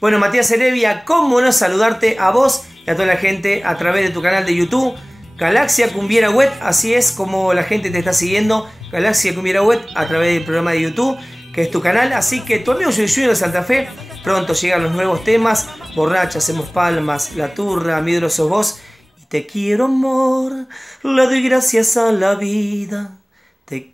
Bueno, Matías Herevia, cómo no saludarte a vos y a toda la gente a través de tu canal de YouTube, Galaxia Cumbiera Web, así es como la gente te está siguiendo, Galaxia Cumbiera Web a través del programa de YouTube, que es tu canal, así que tu amigo soy Junior de Santa Fe, pronto llegan los nuevos temas, Borracha, Hacemos Palmas, La Turra, Mi sos vos, y te quiero amor, le doy gracias a la vida, te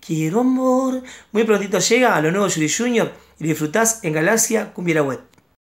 quiero amor. Muy prontito llega a lo nuevo Judy Junior y disfrutás en Galaxia Cumbiera Web.